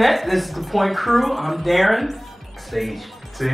internet. This is the Pointe Crew. I'm Darren, Stage. Tim.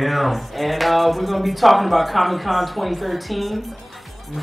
and uh, we're going to be talking about Comic Con 2013.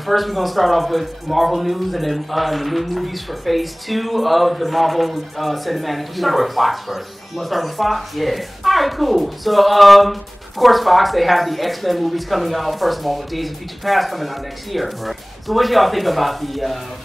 First, we're going to start off with Marvel news and then uh, the new movies for Phase Two of the Marvel uh, Cinematic Let's start with Fox first. You want to start with Fox? Yeah. All right, cool. So, um, of course, Fox they have the X Men movies coming out. First of all, with Days of Future Past coming out next year. Right. So, what do y'all think about the uh,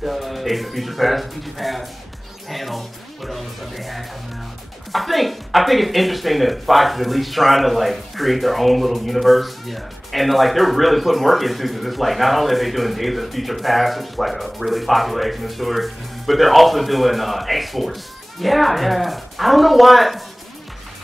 the Days of Future Past. of Future Past panel with all the stuff they had coming out? I think I think it's interesting that Fox is at least trying to like create their own little universe, Yeah. and like they're really putting work into because it's like not only are they doing Days of Future Past, which is like a really popular X Men story, but they're also doing uh, X Force. Yeah, yeah. I don't know why.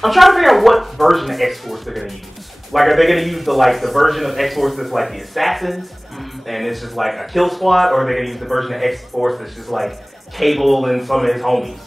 I'm trying to figure out what version of X Force they're gonna use. Like, are they gonna use the like the version of X Force that's like the assassins, Mhm. and it's just like a kill squad, or are they gonna use the version of X Force that's just like Cable and some of his homies?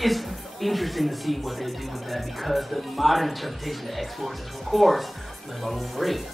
It's interesting to see what they do with that because the modern interpretation of X Force is, of course, led by Wolverine.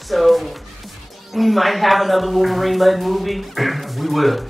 So we might have another Wolverine-led movie. We will.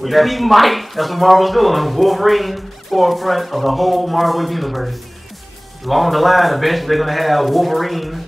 We- That's, We might. that's what Marvel's doing. Wolverine forefront of the whole Marvel universe. Along the line, eventually they're gonna have Wolverine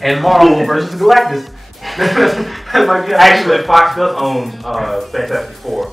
and Marvel versus Galactus. that might be Actually, Fox does own uh, Fantastic Four.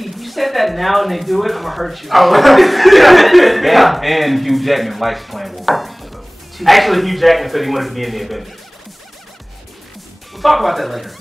See, you said that now and they do it, I'm gonna hurt you. Oh, Yeah. And Hugh Jackman likes playing Wolverine. So. Actually, Hugh Jackman said he wanted to be in the Avengers. We'll talk about that later.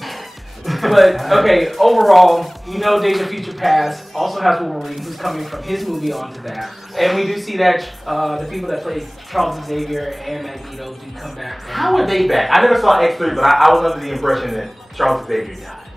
But okay, overall, you know Days of Future Past also has Wolverine, who's coming from his movie onto that, and we do see that uh, the people that play Charles Xavier and Magneto do come back. How are they back? I never saw X3, but I, I was under the impression that Charles Xavier died.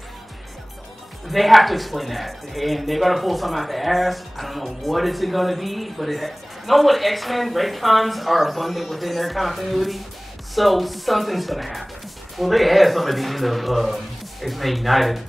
They have to explain that, and they're gonna pull something out the ass. I don't know what it's gonna be, but it. You know what? X Men retcons are abundant within their continuity, so something's gonna happen. Well, they had some of the end of um, X-Men United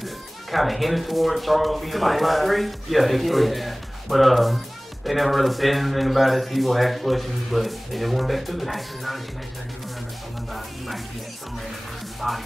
kind of hinted toward Charles being Somebody alive. three. Yeah, X3. Yeah. But um, they never really said anything about it. People asked questions, but they never went back to it. Actually, now that you mention, I do remember something about he might be in some random person's body.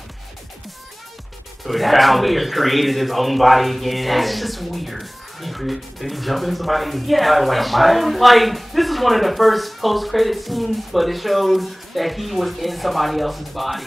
So he That's found weird. he created his own body again. That's just weird. He created, did he jump in somebody's Yeah, body like it a mind? showed, like this is one of the first post-credit scenes, but it showed that he was in somebody else's body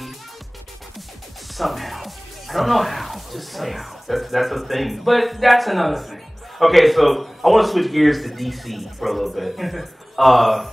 somehow. I don't know how, just somehow. That's that's a thing. But that's another thing. Okay, so I want to switch gears to DC for a little bit. Uh,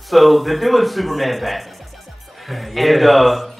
so they're doing Superman Batman, yeah. and uh,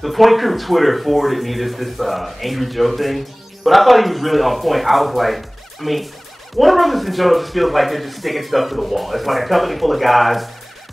the Pointe Crew Twitter forwarded me this this uh, Angry Joe thing, but I thought he was really on point. I was like, I mean, Warner Brothers in general just feels like they're just sticking stuff to the wall. It's like a company full of guys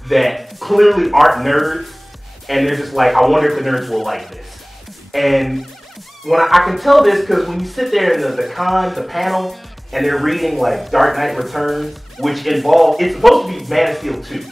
that clearly aren't nerds, and they're just like, I wonder if the nerds will like this. And when I, I can tell this because when you sit there in the, the con, the panel, and they're reading like Dark Knight Returns, which involves it's supposed to be Man of Steel 2.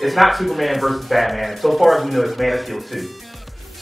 It's not Superman versus Batman. So far as we know, it's Man of Steel 2.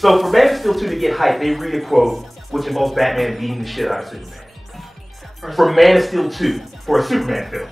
So for Man of Steel 2 to get hyped, they read a quote which involves Batman beating the shit out of Superman. For Man of Steel 2, for a Superman film.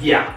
Yeah.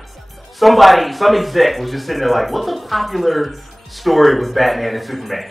Somebody, some exec was just sitting there like, what's a popular story with Batman and Superman?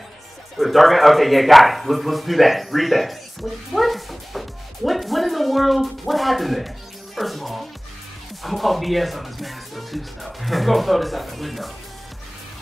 With Dark Knight? Okay, yeah, got it. Let's, let's do that. Read that. What? What? What in the world? What happened there? First of all, I'm gonna call BS on this Man of Steel 2 stuff. I'm gonna throw this out the window.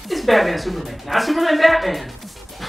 It's Batman Superman. Not Superman Batman.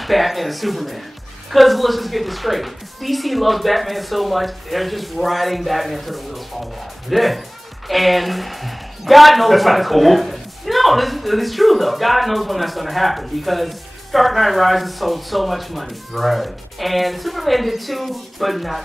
Batman and Superman. Cause let's just get this straight. DC loves Batman so much, they're just riding Batman till the wheels fall off. yeah. And God knows That's when that's cool. gonna happen. No, this, this is true though. God knows when that's gonna happen because Dark Knight Rises sold so much money. Right. And Superman did too, but not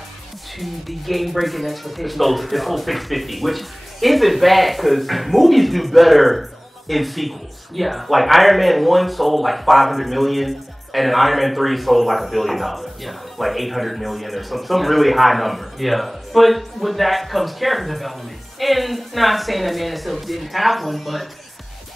to the game breaking expectations. stole, it stole 650, which isn't bad because movies do better in sequels. Yeah. Like Iron Man 1 sold like 500 million, and then Iron Man 3 sold like a billion dollars. Yeah. Like 800 million or some, some Yeah. really high number. Yeah. But with that comes character development. And not saying that Man of Steel didn't have one, but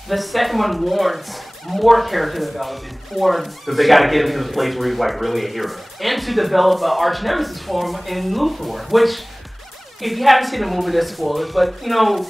the second one warrants more character development for Because they got to get him to the place where he's like really a hero. and to develop an arch nemesis for him in Luthor, which if you haven't seen the movie, that's spoilers, but you know,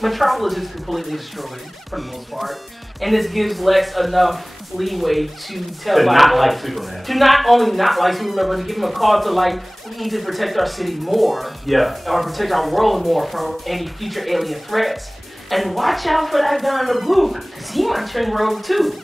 Metropolis is completely destroyed for the most part. And this gives Lex enough leeway to tell To not like Superman. to not only not like Superman, but to give him a call to like we need to protect our city more Yeah. or protect our world more from any future alien threats. And watch out for that guy in the blue, because he might turn rogue too.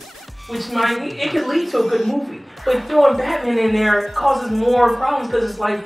Which might it could lead to a good movie. But throwing Batman in there causes more problems because it's like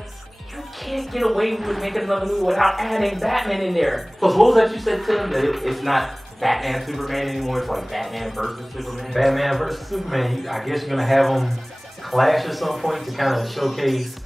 you can't get away with making another movie without adding Batman in there. Plus, what was that you said to him? That it, it's not Batman Superman anymore. It's like Batman versus Superman. Batman versus Superman. You, I guess you're gonna have them clash at some point to kind of showcase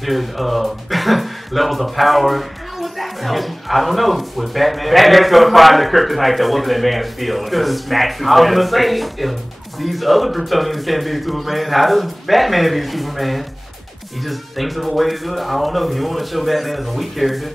their um, levels of power. How would that I, help? I don't know with Batman. Batman's gonna Superman, find the kryptonite that wasn't in Man of Steel and Because just smack I was gonna say if these other Kryptonians can't be Superman, how does Batman be Superman? He just thinks of a way to do it. I don't know. You want to show Batman as a weak character?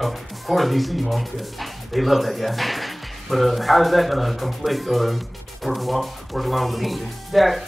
Of of course, DC won't because they love that guy. But uh, how is that gonna conflict or work along work along with the movie? that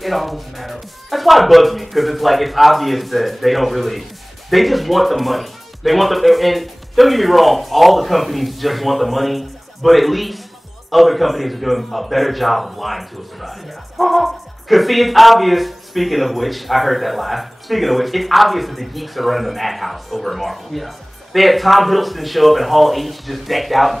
it all doesn't matter. That's why it bugs me because it's like it's obvious that they don't really. They just want the money. They want the and don't get me wrong. All the companies just want the money, but at least other companies are doing a better job of lying to us about it. Yeah. Because see, it's obvious. Speaking of which, I heard that laugh. Speaking of which, it's obvious that the geeks are running the madhouse over at Marvel. Yeah. They had Tom Hiddleston show up in Hall H, just decked out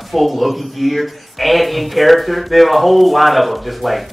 in full Loki gear and in character. They have a whole lineup of them just like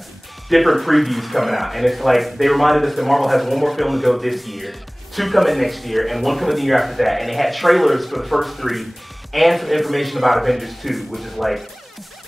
different previews coming out, and it's like they reminded us that Marvel has one more film to go this year, two coming next year, and one coming the year after that. And they had trailers for the first three and some information about Avengers 2, which is like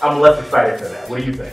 I'm less excited for that. What do you think?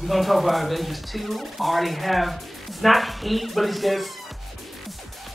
We're gonna talk about Avengers 2. I already have it's not hate, but it's just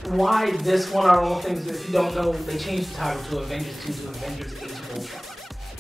why this one are all things if you don't know, they changed the title to Avengers 2 to Avengers Age of Ultron.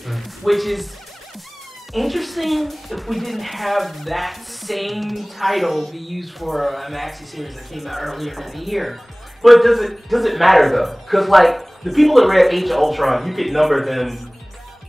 Mm. Which is interesting if we didn't have that same title be used for a maxi series that came out earlier in the year. But does it does it matter though? Because like the people that read Age of Ultron, you could number them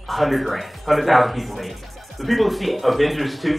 hundred grand, hundred thousand people maybe. The people that see Avengers 2,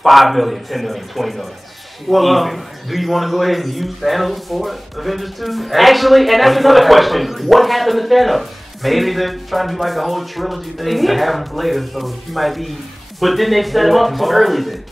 5 million, 10 million, 20 million. Well, um, do you want to go ahead and use Thanos for it, Avengers 2? Actually, and that's another question. What happened to Thanos? Maybe they're trying to do like a whole trilogy thing to have him later, so he might be. But didn't they set him up too early then?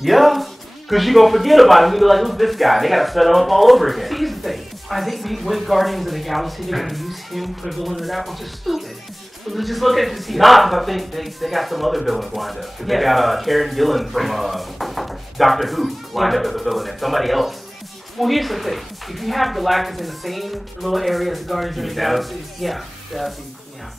Yeah. Because you're going to forget about him. You'll be like, who's this guy? They got to set him up all over See, again. here's the thing. I think the- with Guardians of the Galaxy, they're gonna use him for the villain of that, which is stupid. But let's just look at it to see. Nah, 'cause I think they, they got some other villains lined up. 'Cause They got uh, Karen Gillan from uh, Doctor Who lined up as a villain and somebody else. Well, here's the thing. If you have Galactus in the same little area as the Guardians of the Galaxy, yeah, that's yeah.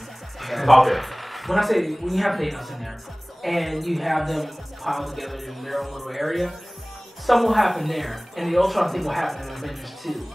There. When I say when you have Thanos in there and you have them piled together in their own little area, some will happen there, and the Ultron thing will happen in Avengers 2.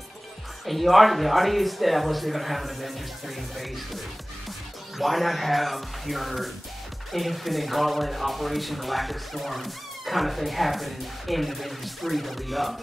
And you already, they already established they're gonna have an Avengers 3 and Phase 3. Why not have your Infinite Gauntlet Operation Galactic Storm kind of thing happen in Avengers 3 to lead up?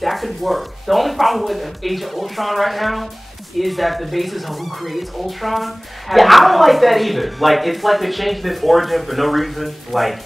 That could work. The only problem with Age of Ultron right now is that the basis of who creates Ultron. Yeah, I don't like that either. Like, it's like they changed this origin for no reason. Like,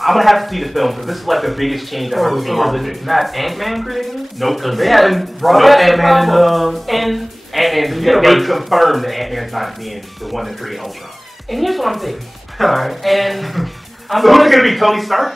I'm gonna have to see the film because this is like the biggest change I've Oh, ever seen. so Marvel is do. it not Ant Man creating it? Nope. Because they hadn't brought No. up Ant Man in um, And And, and The they confirmed that Ant Man's not being the one to create Ultron. and here's what I'm thinking. Alright. And I'm So who's gonna, be Tony Stark?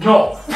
no.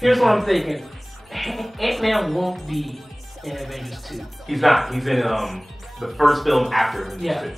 here's what I'm thinking. Ant Man won't be in Avengers 2, He's not. He's in um the first film after Avengers Yeah. 2.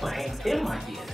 but Hank Pym might be in it.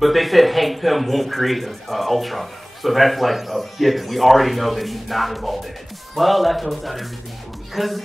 But they said Hank Pym won't create uh, Ultron. So that's like a given. We already know that he's not involved in it. Well, that fills out everything for me. Because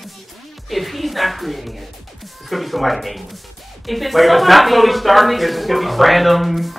if he's not creating it, It's gonna be somebody nameless. If it's Like, if it's not Tony Stark, it's just gonna be work. a random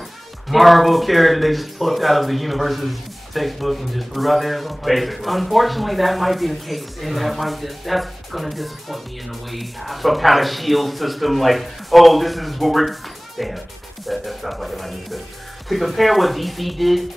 Marvel character they just plucked out of the universe's textbook and just threw out there or something. Basically. Unfortunately, that might be the case, and that might just that's gonna disappoint me in a way. I Some kind of shield system like, oh, this is what we're. Damn, that, that sounds like it might need to. To compare what DC did,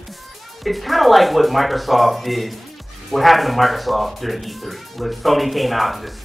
it's kind of like what Microsoft did. What happened to Microsoft during E3? When Sony came out and just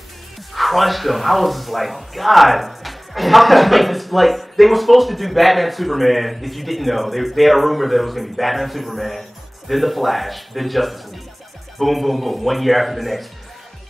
crushed them. I was just like, God, how could you make this? Like, they were supposed to do Batman Superman. If you didn't know, they, they had a rumor that it was going to be Batman Superman, then The Flash, then Justice League. Boom, boom, boom. One year after the next.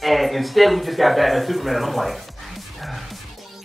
And instead, we just got Batman Superman, and I'm like,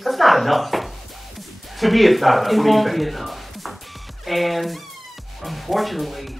that's not enough. To me, it's not enough. It What do you won't be enough. and unfortunately,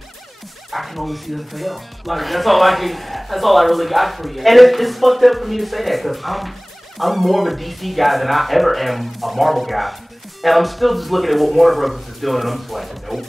I can only see them fail. Like that's all I can. That's all I really got for you. And it's, it's fucked up for me to say that because I'm I'm more of a DC guy than I ever am a Marvel guy, and I'm still just looking at what Warner Brothers is doing, and I'm just like, nope,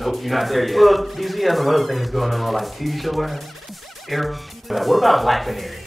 nope, you're not there yet. Well, DC has some other things going on, like TV show wise era. Now, what about Black Canary?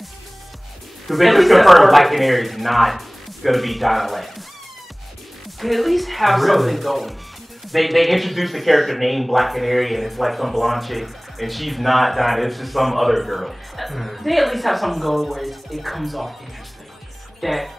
Because they just confirmed perfect. Black Canary is not gonna be Dinah Lance. Can at least have Really? something going. They they introduced the character named Black Canary, and it's like some blonde chick, and she's not Dinah. It's just some other girl. Hmm. They at least have something going where it comes off interesting. That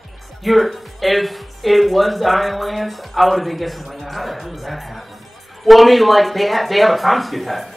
you're if it was Diane Lance, I would have been guessing like, how the hell does that happen? Well, I mean, like they have they have a time skip happening.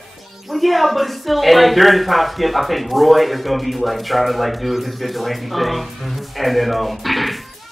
Well, yeah, but it's still And like during the time skip, I think Roy is gonna be like trying to like do his vigilante thing, Uh-huh. Mhm. and then um,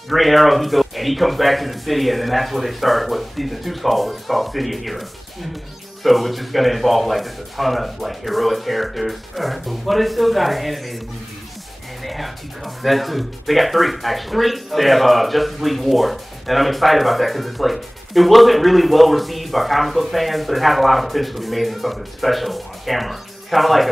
Green Arrow he goes and he comes back to the city, and then that's where they start what season two's called, which is called City of Heroes. Mhm. So which is gonna involve like just a ton of like heroic characters. All right, cool. But it's still got animated movies, and they have two coming. That out. too. They got three actually. Three? They have uh, Justice League War, and I'm excited about that because it's like it wasn't really well received by comic book fans, but it has a lot of potential to be made into something special on camera. Kind of like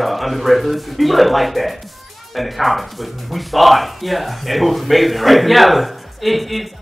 uh, Under the Red Hood, because people didn't like that in the comics, but we saw it, Yeah. and it was amazing, right? Yeah. It, it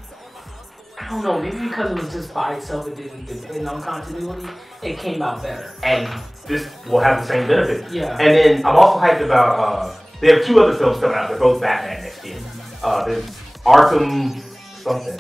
I don't know, maybe because it was just by itself, it didn't depend on continuity. It came out better. And this will have the same benefit. Yeah. And then I'm also hyped about. Uh, they have two other films coming out. They're both Batman next year. Uh, there's Arkham something.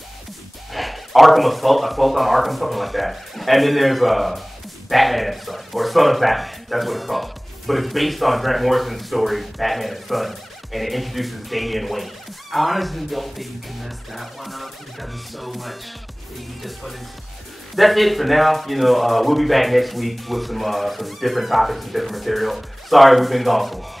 Arkham Assault, Assault on Arkham, something like that. And then there's uh, Batman and Son, or Son of Batman. That's what it's called. But it's based on Grant Morrison's story, Batman and Son, and it introduces Damian Wayne. I honestly don't think you can mess that one up because it's so much that you just put into That's it for now. You know, uh, we'll be back next week with some uh, some different topics and different material. Sorry we've been gone so long.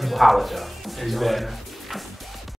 We'll holla at y'all. enjoy it.